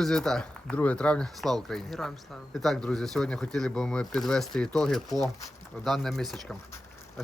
Друзі, вітаю! 2 травня, слава Україні! Героям слава. І так, друзі, сьогодні хотіли б ми підвести ітоги по даним місячкам.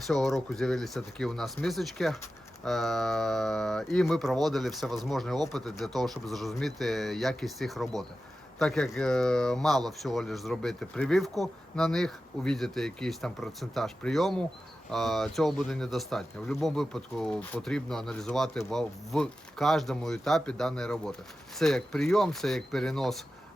Цього року з'явилися такі у нас місячки. Е, І ми проводили всевозможні опити для того, щоб зрозуміти якість їх роботи. Так як е, мало всього лиш зробити прививку на них, увідіти якийсь там процентаж прийому, е, цього буде недостатньо. В будь-якому випадку потрібно аналізувати в, в кожному етапі даної роботи. Це як прийом, це як перенос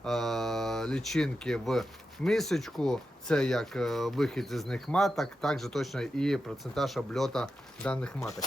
е, лічинки в мисочку, це як е, вихід із них маток, також точно і процентаж обльота даних маток.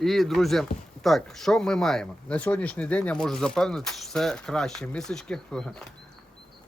І, друзі, так, що ми маємо? На сьогоднішній день я можу запевнити, що це кращі мисочки.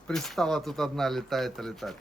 Пристала тут одна літає та літає.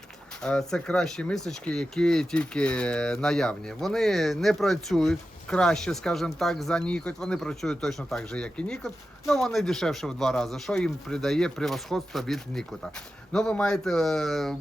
Е, Це кращі мисочки, які тільки наявні. Вони не працюють краще, скажімо так, за Нікот. Вони працюють точно так же, як і Нікот, але вони дешевше в два рази, що їм придає превосходство від Нікота. Ну, ви маєте, е,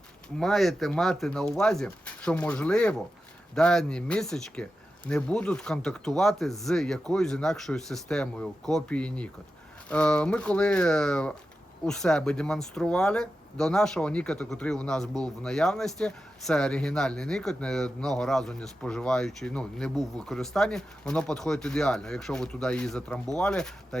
маєте мати на увазі, що можливо дані мисочки не будуть контактувати з якоюсь інакшою системою копії Нікот. Е, Ми коли е, у себе демонстрували до нашого Нікота, який у нас був в наявності, це оригінальний Нікот, не одного разу не споживаючи, ну не був в використанні, воно підходить ідеально. Якщо ви туди її затрамбували, та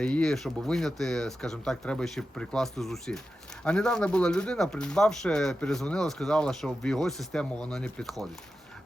її, щоб виняти, скажімо так, треба ще прикласти зусиль. А недавно була людина, придбавши, перезвонила, сказала, що в його систему воно не підходить.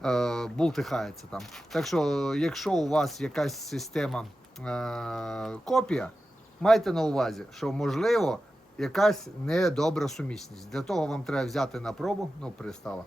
Е, бултихається там. Так що, якщо у вас якась система е, копія, майте на увазі, що можливо якась недобра сумісність. Для того вам треба взяти на пробу, ну пристала.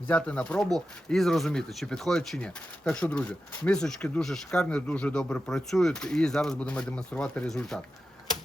Взяти на пробу і зрозуміти, чи підходить чи ні. Так що, друзі, мисочки дуже шикарні, дуже добре працюють, і зараз будемо демонструвати результат.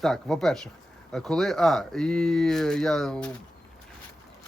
Так, по-перше, коли. А, і я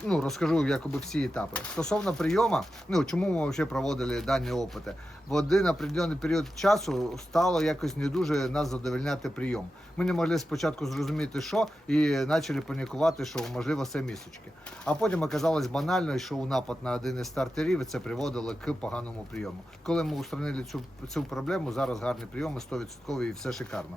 ну, розкажу якоби всі етапи. Стосовно прийому, ну чому ми взагалі проводили дані опити? В один определений період часу стало якось не дуже нас задовольняти прийом. Ми не могли спочатку зрозуміти, що, і почали панікувати, що можливо це місячки. А потім оказалось банально, у напад на один із стартерів і це приводило к поганому прийому. Коли ми устранили цю, цю проблему, зараз гарні прийоми 100% і все шикарно.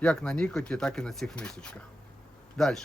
Як на Нікоті, так і на цих місячках. Далі.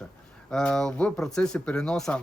Е, В процесі переносу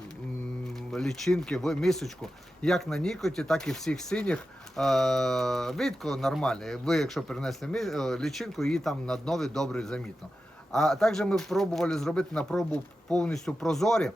лічинки в місочку, як на Нікоті, так і всіх синіх. е, Відко нормальний. Ви, якщо перенесли е, лічинку, її там на днові добре замітно. А також ми пробували зробити на пробу повністю прозорі,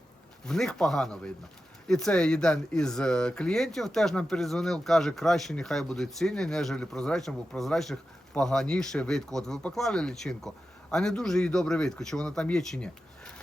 в них погано видно. І це один із клієнтів теж нам перезвонив, каже, краще нехай будуть сині, ніж прозрачні, бо в прозрачних поганіше видко. От ви поклали лічинку, а не дуже її добре видко, чи вона там є, чи ні.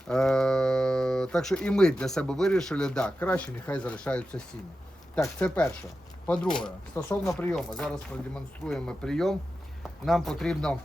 Е, так що і ми для себе вирішили, да, краще нехай залишаються сіні. Так, це перше. По-друге, стосовно прийому, зараз продемонструємо прийом. Нам потрібно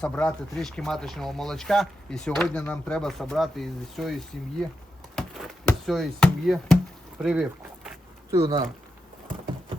зібрати трішки маточного молочка. І сьогодні нам треба зібрати із всієї сім'ї із всієї сім'ї прививку. Це вона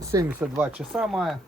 72 часа має.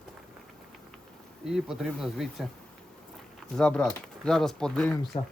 І потрібно звідси забрати. Зараз подивимося.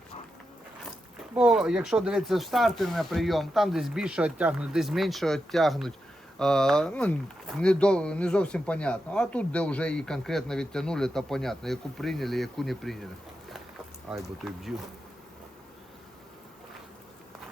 Бо якщо дивитися в стартер на прийом, там десь більше відтягнуть, десь менше відтягнуть. Е, ну, не, до, не зовсім понятно. А тут, де вже її конкретно відтягнули, то понятно, яку прийняли, яку не прийняли. Ай, бо той бджіл.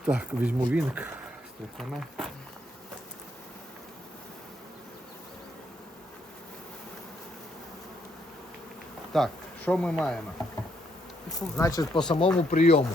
Так, візьму вінк. Стряхнемо. Так, що ми маємо? Значить, по самому прийому.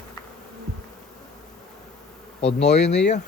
Одної не є.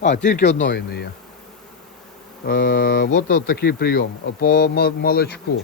А, тільки одної не є. Е, от, от такий прийом. По молочку.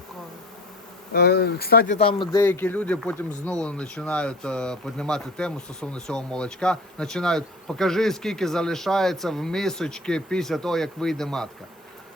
Е, Кстати, там деякі люди потім знову починають е, піднімати тему стосовно цього молочка. Починають, покажи, скільки залишається в мисочці після того, як вийде матка.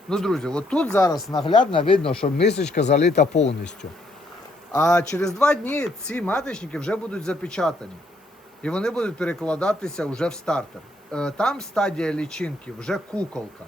Ну, друзі, от тут зараз наглядно видно, що мисочка залита повністю. А через два дні ці маточники вже будуть запечатані. І вони будуть перекладатися вже в стартер. Е, Там стадія лічинки вже куколка.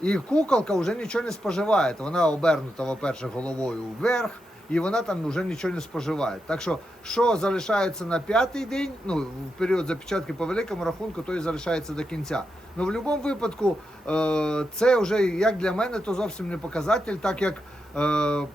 І куколка вже нічого не споживає. Вона обернута, по-перше, головою вверх, і вона там вже нічого не споживає. Так що, що залишається на п'ятий день, ну, в період запечатки по великому рахунку, то і залишається до кінця. Ну, в будь-якому випадку, е, це вже, як для мене, то зовсім не показатель, так як е,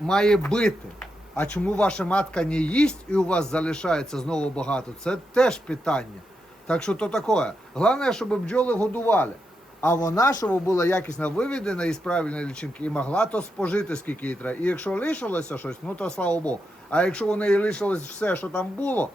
має бити. А чому ваша матка не їсть і у вас залишається знову багато? Це теж питання. Так що то таке. Головне, щоб бджоли годували. А вона, щоб була якісно виведена із правильної лічинки і могла то спожити, скільки їй треба. І якщо лишилося щось, ну то слава Богу. А якщо у неї лишилось все, що там було,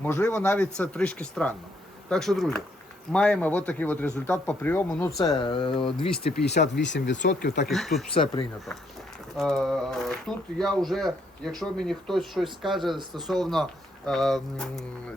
можливо, навіть це трішки странно. Так що, друзі, маємо от такий от результат по прийому. Ну, це е, 258%, так як тут все прийнято. Е, Тут я вже, якщо мені хтось щось скаже стосовно е,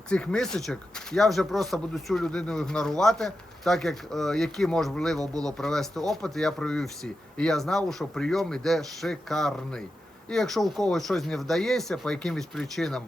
цих мисочок, я вже просто буду цю людину ігнорувати, так як е, які можливо було провести опити, я провів всі. І я знав, що прийом іде шикарний. І якщо у когось щось не вдається, по якимось причинам,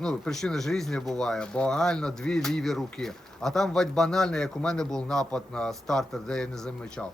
ну, причини ж різні буває, банально дві ліві руки. А там вать банально, як у мене був напад на стартер, де я не замічав.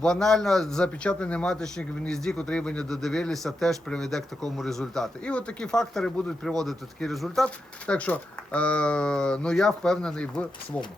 Банально запечатаний маточник в гнізді, котрий ви не додивилися, теж приведе к такому результату. І от такі фактори будуть приводити такий результат. Так що е, ну, я впевнений в своєму.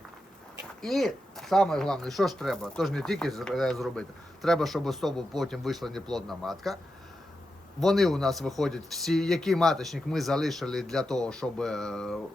І саме головне, що ж треба? Тож не тільки зробити. Треба, щоб особу потім вийшла неплодна матка. Вони у нас виходять всі, який маточник ми залишили для того, щоб е,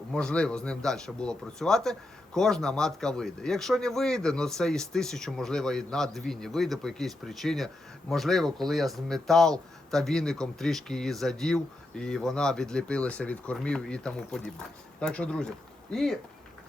можливо з ним далі було працювати. Кожна матка вийде. Якщо не вийде, ну це із тисячу, можливо, одна-дві не вийде по якійсь причині. Можливо, коли я з метал та віником трішки її задів, і вона відліпилася від кормів і тому подібне. Так що, друзі, і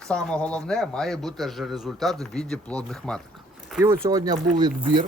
саме головне має бути ж результат в віді плодних маток. І от сьогодні був відбір.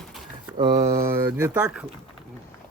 Е, не так,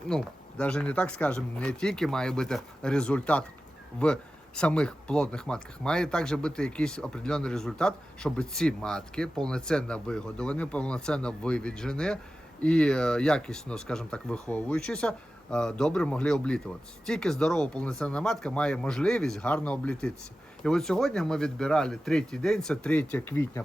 ну, навіть не так скажемо, не тільки має бути результат в самих плодних матках, має також бути якийсь определений результат, щоб ці матки повноцінно вигодовані, повноцінно вивіджені і е, якісно, скажімо так, виховуючися, е, добре могли облітуватися. Тільки здорова повноцінна матка має можливість гарно облітитися. І от сьогодні ми відбирали третій день, це 3 квітня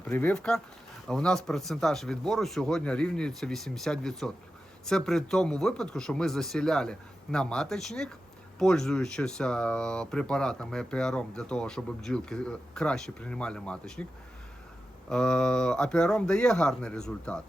прививка. А у нас процентаж відбору сьогодні рівнюється 80%. Це при тому випадку, що ми засіляли на маточник, пользуючись е, препаратами епіаром для того, щоб бджілки е, краще приймали маточник. Е, Апіаром дає гарний результат.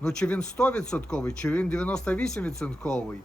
Ну, чи він 100%, чи він 98%,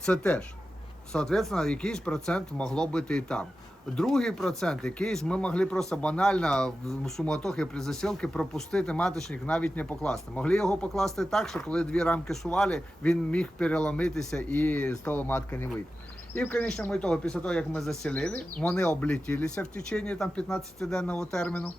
це теж. Соответственно, якийсь процент могло бути і там. Другий процент, якийсь ми могли просто банально в суматохи при засілці пропустити маточник, навіть не покласти. Могли його покласти так, що коли дві рамки сували, він міг переломитися і з того матка не вийти. І в конечному ітогу, після того, як ми засілили, вони облетілися в течение там 15-денного терміну.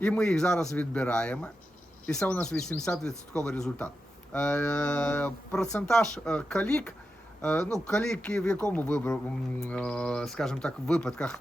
І ми їх зараз відбираємо. І це у нас 80% результат. Е, процентаж е, калік, е, ну, каліки в якому вибору, е, скажімо так, випадках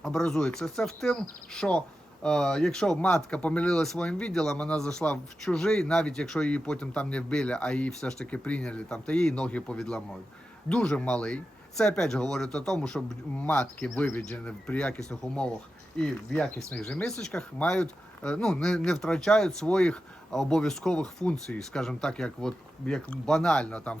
образується? Це в тим, що е, якщо матка помилила своїм відділом, вона зайшла в чужий, навіть якщо її потім там не вбили, а її все ж таки прийняли, там, то їй ноги повідламують. Дуже малий. Це опять же говорить о тому, що матки вивіджені при якісних умовах і в якісних же мисочках мають е, ну, не, не втрачають своїх обов'язкових функцій, скажімо так, як, от, як банально там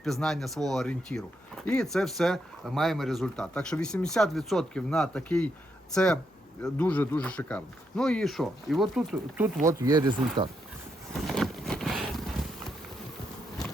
впізнання свого орієнтіру. І це все маємо результат. Так що 80% на такий це дуже дуже шикарно. Ну і що? І от тут, тут от є результат.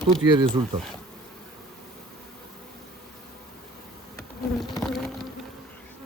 Тут є результат.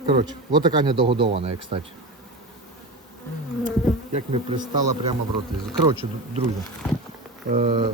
Коротше, вот така недогодована, кстати. Як не пристала прямо в рот лізе. Коротше, друзі. Е,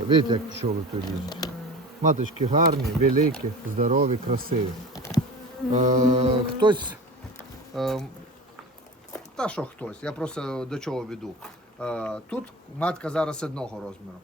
видите, як пчоли тут лізуть. Маточки гарні, великі, здорові, красиві. Е, хтось. Е, та що хтось, я просто до чого веду. Е, тут матка зараз одного розміру.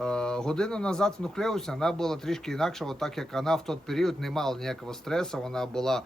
Е, годину назад нуклеусі вона була трішки інакша, так як вона в той період не мала ніякого стресу, вона була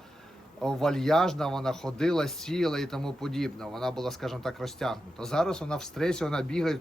вальяжна, вона ходила, сіла і тому подібне. Вона була, скажімо так, розтягнута. Зараз вона в стресі, вона бігає,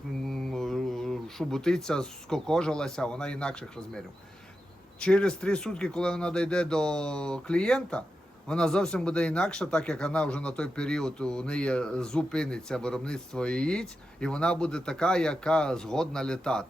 шубутиться, скокожилася, вона інакших розмірів. Через три сутки, коли вона дійде до клієнта, вона зовсім буде інакша, так як вона вже на той період у неї зупиниться виробництво яєць, і вона буде така, яка згодна літати.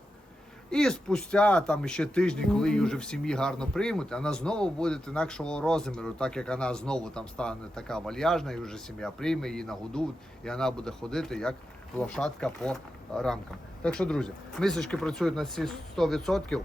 І спустя там ще тижні, коли її вже в сім'ї гарно приймуть, вона знову буде інакшого розміру, так як вона знову там стане така вальяжна, і вже сім'я прийме, її нагодують, і вона буде ходити як лошадка по рамкам. Так що, друзі, мисочки працюють на ці 100%.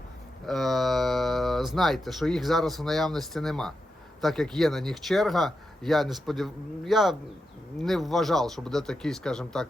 е, знайте, що їх зараз в наявності нема. Так як є на них черга, я не сподів... я не вважав, що буде такий, скажімо так,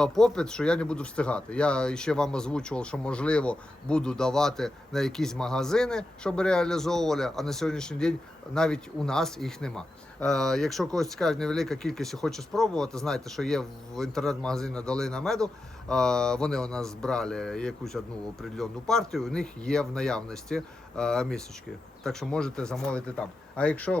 попит, що я не буду встигати. Я ще вам озвучував, що можливо буду давати на якісь магазини, щоб реалізовували, а на сьогоднішній день навіть у нас їх нема. Е, якщо когось цікавить невелика кількість і хоче спробувати, знайте, що є в інтернет-магазині Долина Меду. Е, вони у нас збрали якусь одну определенну партію, у них є в наявності е, місячки. Так що можете замовити там. А якщо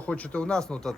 хочете у нас, ну то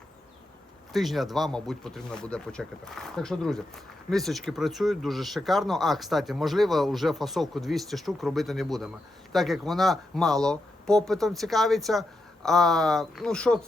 тижня-два, мабуть, потрібно буде почекати. Так що, друзі, місячки працюють дуже шикарно. А, кстати, можливо, вже фасовку 200 штук робити не будемо. Так як вона мало попитом цікавиться. А ну що,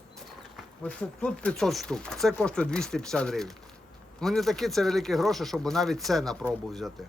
тут 500 штук, це коштує 250 гривень. Ну не такі це великі гроші, щоб навіть це на пробу взяти.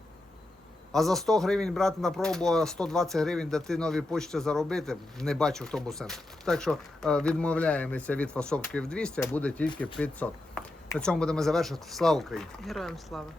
А за 100 гривень брати на пробу, а 120 гривень дати нові почті заробити, не бачу в тому сенсу. Так що е, відмовляємося від фасовки в 200, а буде тільки 500. На цьому будемо завершувати. Слава Україні! Героям слава.